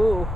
Ooh.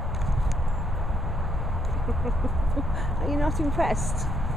Are you not impressed?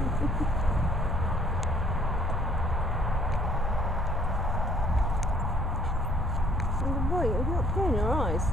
oh boy, you're not playing your eyes.